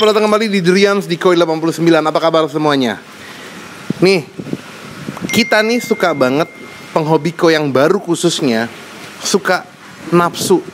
Selamat datang kembali di Durians di Koi 89 Apa kabar semuanya? Nih, kita nih suka banget penghobi koi yang baru khususnya Suka nafsu.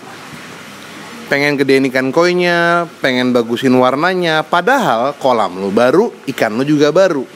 Pengen gedein ikan koinya, pengen bagusin warnanya. Padahal kolam lu baru, ikan lu juga baru.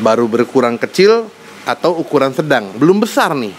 Baru berkurang kecil atau ukuran sedang. Belum besar nih.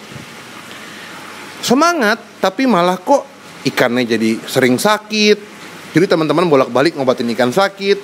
Semangat, tapi malah kok ikannya jadi sering sakit jadi teman-teman bolak-balik ngobatin ikan sakit.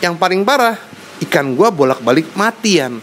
Yang paling parah, ikan gua bolak-balik matian.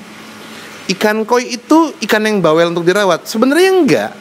Ikan koi itu ikan yang bawel untuk dirawat. Sebenarnya enggak.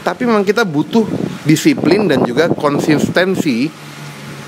Tapi memang kita butuh disiplin dan juga konsistensi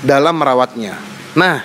dalam merawatnya. Nah,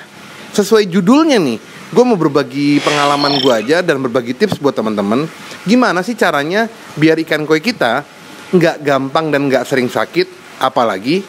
sesuai judulnya nih, gue mau berbagi pengalaman gue aja dan berbagi tips buat teman-teman. Gimana sih caranya biar ikan koi kita nggak gampang dan nggak sering sakit, apalagi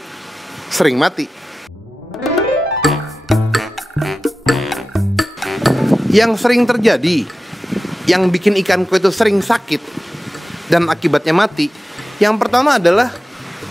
sering mati. Yang sering terjadi yang bikin ikan koi itu sering sakit dan akibatnya mati yang pertama adalah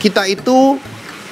kita itu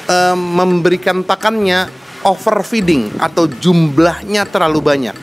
um, memberikan pakannya overfeeding atau jumlahnya terlalu banyak.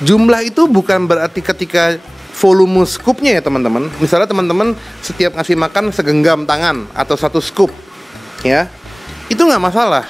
Jumlah itu bukan berarti ketika volume scoopnya ya teman-teman. Misalnya teman-teman setiap ngasih makan segenggam tangan atau satu scoop ya. Itu nggak masalah.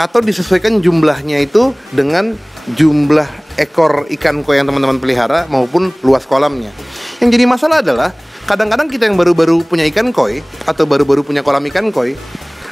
Atau disesuaikan jumlahnya itu dengan jumlah ekor ikan koi yang teman-teman pelihara maupun luas kolamnya. Yang jadi masalah adalah kadang-kadang kita yang baru-baru punya ikan koi atau baru-baru punya kolam ikan koi,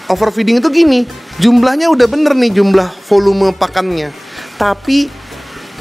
overfeeding itu gini, jumlahnya udah bener nih jumlah volume pakannya, tapi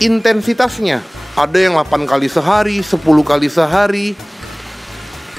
intensitasnya ada yang 8 kali sehari, 10 kali sehari.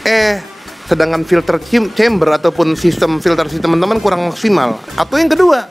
Eh, sedangkan filter chamber ataupun sistem filtrasi teman-teman kurang maksimal. Atau yang kedua,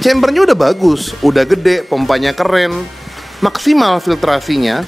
chambernya udah bagus, udah gede, pompanya keren, maksimal filtrasinya,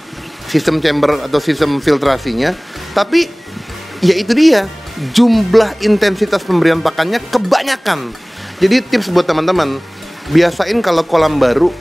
sistem chamber atau sistem filtrasinya, tapi ya itu dia, jumlah intensitas pemberian pakannya kebanyakan. Jadi tips buat teman-teman, biasain kalau kolam baru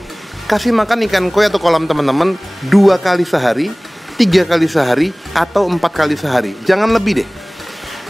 kasih makan ikan koi atau kolam teman-teman dua kali sehari, tiga kali sehari, atau empat kali sehari. Jangan lebih deh.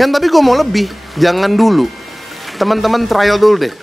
Yang tapi gue mau lebih, jangan dulu. Teman-teman trial dulu deh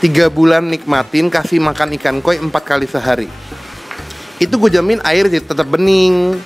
tiga bulan nikmatin kasih makan ikan koi empat kali sehari. Itu gue jamin air tetap bening.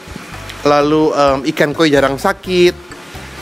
Lalu um, ikan koi jarang sakit.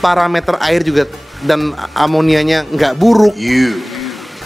Parameter air juga dan amonianya nggak buruk. You.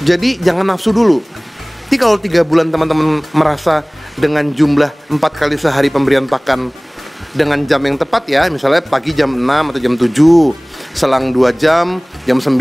jadi jangan nafsu dulu. Tapi kalau tiga bulan teman-teman merasa dengan jumlah empat kali sehari pemberian pakan dengan jam yang tepat ya misalnya pagi jam 6 atau jam 7 selang 2 jam jam 9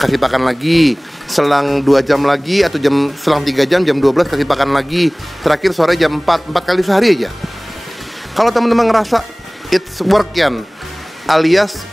kasih pakan lagi selang 2 jam lagi atau jam selang 3 jam jam 12 kasih pakan lagi. Terakhir sore jam 4 4 kali sehari aja. Kalau teman-teman ngerasa it's work yan alias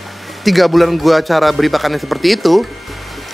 tiga bulan gua cara beri pakannya seperti itu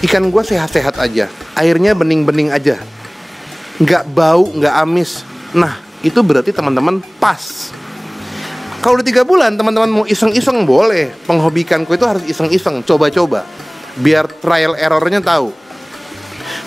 ikan gua sehat-sehat aja. Airnya bening-bening aja. Nggak bau nggak amis. Nah itu berarti teman-teman pas. Kalau udah tiga bulan teman-teman mau iseng-iseng boleh. Penghobi ikanku itu harus iseng-iseng coba-coba. Biar trial errornya tahu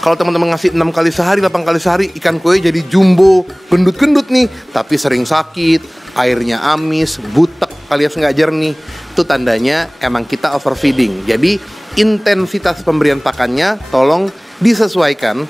kalau teman-teman ngasih 6 kali sehari, 8 kali sehari ikan kue jadi jumbo, gendut-gendut nih, tapi sering sakit, airnya amis, butek alias nggak jernih. Itu tandanya emang kita overfeeding. Jadi intensitas pemberian pakannya tolong disesuaikan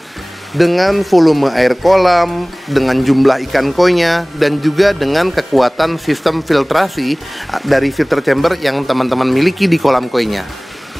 dengan volume air kolam, dengan jumlah ikan koinya, dan juga dengan kekuatan sistem filtrasi dari filter chamber yang teman-teman miliki di kolam koinya.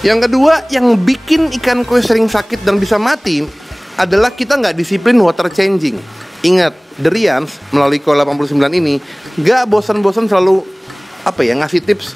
Yang kedua, yang bikin ikan koi sering sakit dan bisa mati adalah kita nggak disiplin water changing. Ingat, Derians melalui Koi 89 ini nggak bosan-bosan selalu apa ya ngasih tips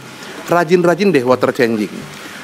rajin-rajin deh water changing.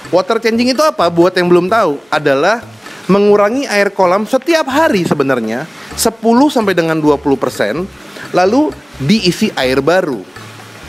Water changing itu apa? Buat yang belum tahu, adalah mengurangi air kolam setiap hari sebenarnya 10 sampai dengan 20% lalu diisi air baru.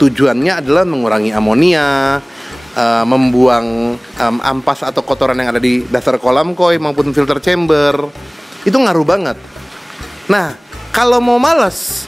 Tujuannya adalah mengurangi amonia, uh, membuang um, ampas atau kotoran yang ada di dasar kolam koi maupun filter chamber itu ngaruh banget. Nah, kalau mau males,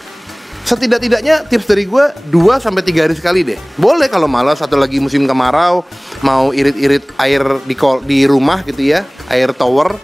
setidak-tidaknya tips dari gue 2 sampai tiga hari sekali deh. Boleh kalau malas atau lagi musim kemarau, mau irit-irit air di kol di rumah gitu ya, air tower.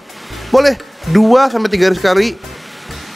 Boleh 2 sampai tiga hari sekali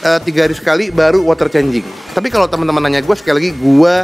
uh, tiga hari sekali baru water changing. Tapi kalau teman-teman nanya gue sekali lagi gue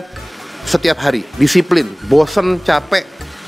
setiap hari disiplin, bosen, capek,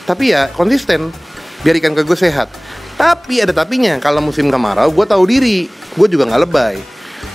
tapi ya konsisten. Biar ikan gue sehat. Tapi ada tapinya kalau musim kemarau gue tahu diri. Gue juga nggak lebay.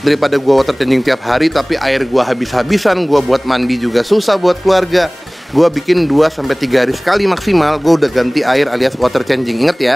Daripada gue water changing tiap hari tapi air gue habis-habisan gue buat mandi juga susah buat keluarga. Gue bikin 2 sampai tiga hari sekali maksimal gue udah ganti air alias water changing. Inget ya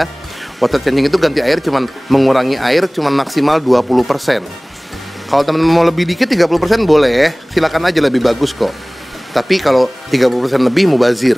water changing itu ganti air cuman mengurangi air cuman maksimal 20% kalau teman-teman mau lebih dikit 30% boleh. Silakan aja lebih bagus kok. Tapi kalau 30% lebih mubazir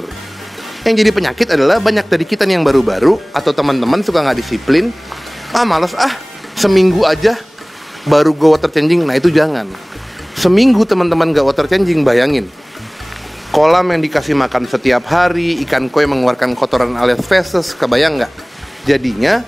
yang jadi penyakit adalah banyak dari kita nih yang baru-baru atau teman-teman suka nggak disiplin. Ah males. Ah seminggu aja baru go water changing. Nah itu jangan. Seminggu teman-teman gak water changing bayangin. Kolam yang dikasih makan setiap hari ikan koi mengeluarkan kotoran alias feces kebayang nggak? Jadinya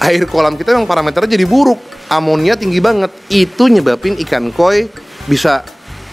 air kolam kita yang parameternya jadi buruk. Amonia tinggi banget. Itu nyebabin ikan koi bisa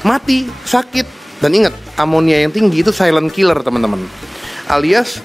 mati sakit. Dan ingat amonia yang tinggi itu silent killer teman-teman alias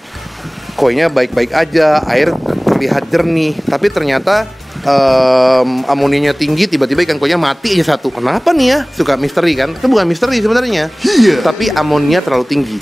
koinya baik-baik aja air terlihat jernih. Tapi ternyata um, amoninya tinggi tiba-tiba ikan koinya mati aja satu. Kenapa nih ya? Suka misteri kan? Itu bukan misteri sebenarnya. Iya. tapi amonia terlalu tinggi.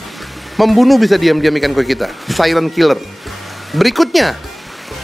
Membunuh bisa diam-diam ikan koi kita. Silent killer. Berikutnya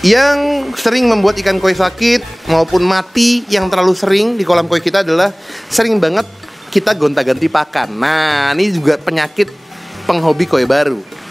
yang sering membuat ikan koi sakit maupun mati yang terlalu sering di kolam koi kita adalah sering banget kita gonta-ganti pakan. Nah, ini juga penyakit penghobi koi baru.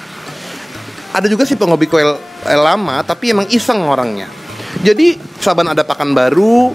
Ada juga sih penghobi koi eh, lama tapi emang iseng orangnya. Jadi saban ada pakan baru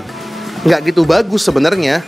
nggak gitu bagus sebenarnya.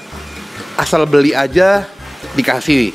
Asal beli aja dikasih.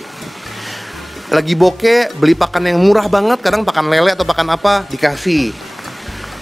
Lagi bokeh beli pakan yang murah banget, kadang pakan lele atau pakan apa dikasih.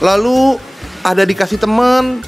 Lalu ada dikasih temen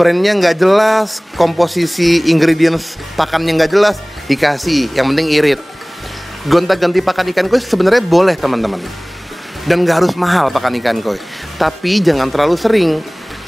brandnya nggak jelas, komposisi ingredients pakannya nggak jelas, dikasih. Yang penting irit. Gonta-ganti pakan ikan koi sebenarnya boleh teman-teman. Dan nggak harus mahal pakan ikan koi. Tapi jangan terlalu sering.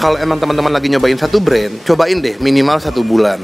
Kalau emang teman-teman lagi nyobain satu brand, cobain deh minimal satu bulan.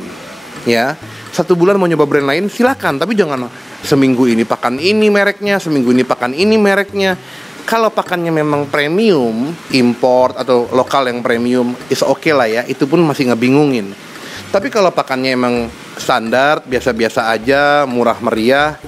Ya, satu bulan mau nyoba brand lain silakan. Tapi jangan seminggu ini pakan ini mereknya, seminggu ini pakan ini mereknya. Kalau pakannya memang premium, import atau lokal yang premium, is oke okay lah ya. Itu pun masih ngebingungin. Tapi kalau pakannya emang standar, biasa-biasa aja, murah meriah,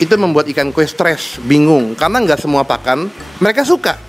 itu membuat ikan koi stres, bingung. Karena nggak semua pakan mereka suka.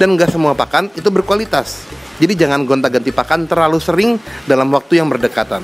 Dan nggak semua pakan itu berkualitas. Jadi jangan gonta-ganti pakan terlalu sering dalam waktu yang berdekatan.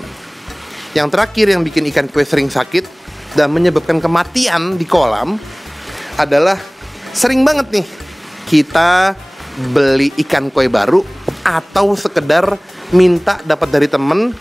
Yang terakhir yang bikin ikan koi sering sakit dan menyebabkan kematian di kolam adalah sering banget nih kita beli ikan koi baru atau sekedar minta dapat dari temen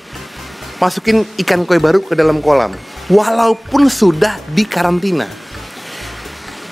masukin ikan koi baru ke dalam kolam walaupun sudah di karantina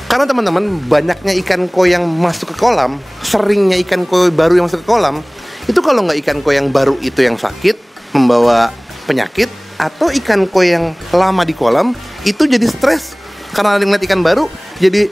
karena teman-teman banyaknya ikan koi yang masuk ke kolam seringnya ikan koi baru yang masuk ke kolam itu kalau nggak ikan koi yang baru itu yang sakit membawa penyakit atau ikan koi yang lama di kolam itu jadi stres. Karena ada ngeliat ikan baru jadi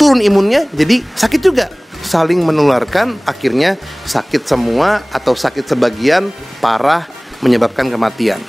turun imunnya jadi sakit juga. Saling menularkan akhirnya sakit semua atau sakit sebagian parah menyebabkan kematian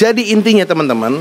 jadi intinya teman-teman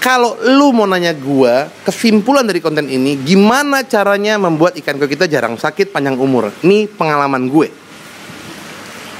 kalau lu mau nanya gua kesimpulan dari konten ini gimana caranya membuat ikan koi kita jarang sakit panjang umur? Ini pengalaman gue.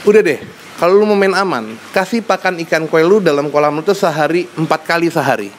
Udah deh kalau lu mau main aman kasih pakan ikan koi lu dalam kolam lu tuh sehari empat kali sehari.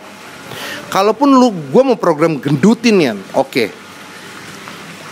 Kalaupun lu gue mau program gendutin ya oke.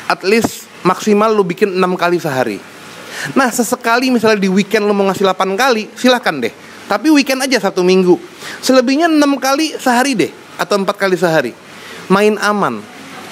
At least maksimal lu bikin enam kali sehari. Nah sesekali misalnya di weekend lu mau ngasih 8 kali silahkan deh tapi weekend aja satu minggu selebihnya enam kali sehari deh atau empat kali sehari main aman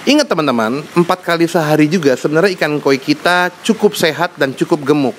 ingat teman-teman empat kali sehari juga sebenarnya ikan koi kita cukup sehat dan cukup gemuk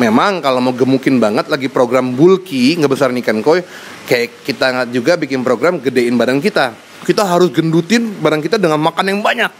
Memang kalau mau gemukin banget lagi program bulky ngebesarin ikan koi kayak kita juga bikin program gedein badan kita. Kita harus gendutin badan kita dengan makan yang banyak.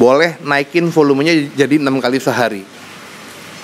Boleh naikin volumenya jadi enam kali sehari.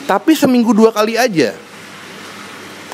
Tapi seminggu dua kali aja.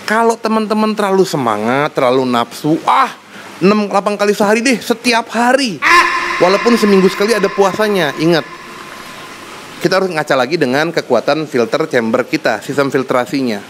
Kalau teman-teman terlalu semangat, terlalu nafsu, ah 6 8 kali sehari deh setiap hari. Walaupun seminggu sekali ada puasanya, ingat kita harus ngaca lagi dengan kekuatan filter chamber kita, sistem filtrasinya.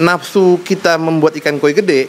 Nafsu kita membuat ikan koi gede,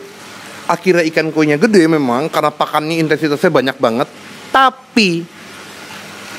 akhirnya ikan koinya gede memang karena pakannya intensitasnya banyak banget, tapi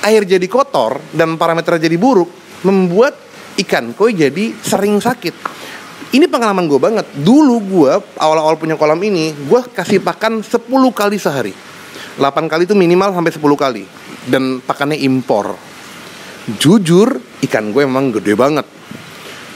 air jadi kotor dan parameter jadi buruk, membuat ikan koi jadi sering sakit. Ini pengalaman gue banget. Dulu gue awal-awal punya kolam ini, gue kasih pakan 10 kali sehari. 8 kali itu minimal sampai 10 kali. Dan pakannya impor jujur ikan gue emang gede banget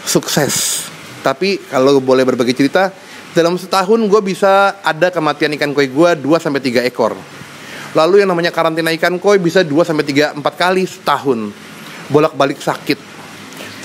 sukses. Tapi kalau boleh berbagi cerita, dalam setahun gue bisa ada kematian ikan koi gue 2 sampai 3 ekor. Lalu yang namanya karantina ikan koi bisa 2 sampai 3 4 kali setahun. Bolak-balik sakit.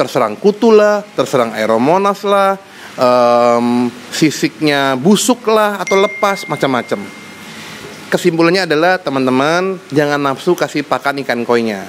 Terserang kutu lah, terserang aeromonas lah, um, sisiknya busuk lah atau lepas macam-macam. Kesimpulannya adalah teman-teman jangan nafsu kasih pakan ikan koinya.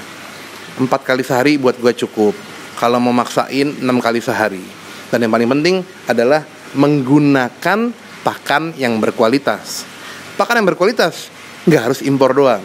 Empat kali sehari buat gue cukup. Kalau mau maksain enam kali sehari dan yang paling penting adalah menggunakan pakan yang berkualitas. Pakan yang berkualitas nggak harus impor doang.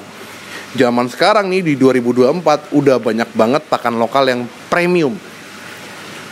Zaman sekarang nih di 2024 udah banyak banget pakan lokal yang premium.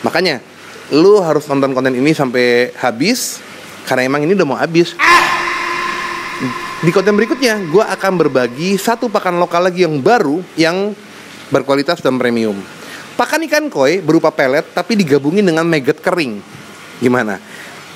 Makanya lu harus nonton konten ini sampai habis karena emang ini udah mau habis. Di konten berikutnya gue akan berbagi satu pakan lokal lagi yang baru yang berkualitas dan premium. Pakan ikan koi berupa pelet tapi digabungin dengan maggot kering. Gimana?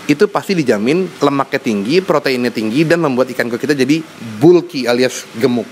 Itu pasti dijamin lemaknya tinggi, proteinnya tinggi dan membuat ikan koi kita jadi bulky alias gemuk.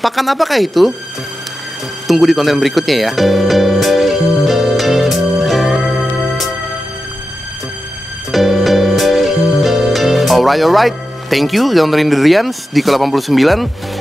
Pakan apakah itu? Tunggu di konten berikutnya ya. Alright, alright. Thank you John Rindrians di ke 89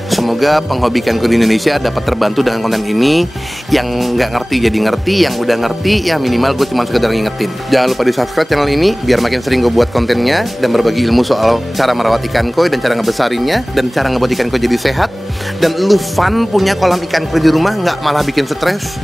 Semoga penghobi ikanku di Indonesia dapat terbantu dengan konten ini. Yang nggak ngerti jadi ngerti, yang udah ngerti ya minimal gue cuma sekedar ngingetin. Jangan lupa di subscribe channel ini biar makin sering gue buat kontennya Dan berbagi ilmu soal cara merawat ikan koi dan cara ngebesarinnya Dan cara ngebuat ikan koi jadi sehat. Dan lu fun punya kolam ikan koi di rumah nggak malah bikin stres.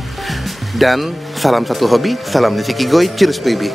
Dan salam satu hobi, salam Nishiki Goi, cheers baby.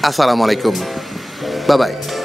Assalamualaikum. Bye-bye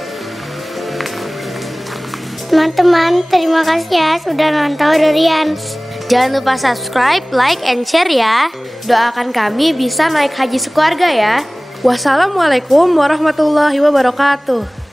Teman-teman, terima kasih ya sudah nonton Dorians. Jangan lupa subscribe, like, and share ya. Doakan kami bisa naik haji sekeluarga ya. Wassalamualaikum warahmatullahi wabarakatuh.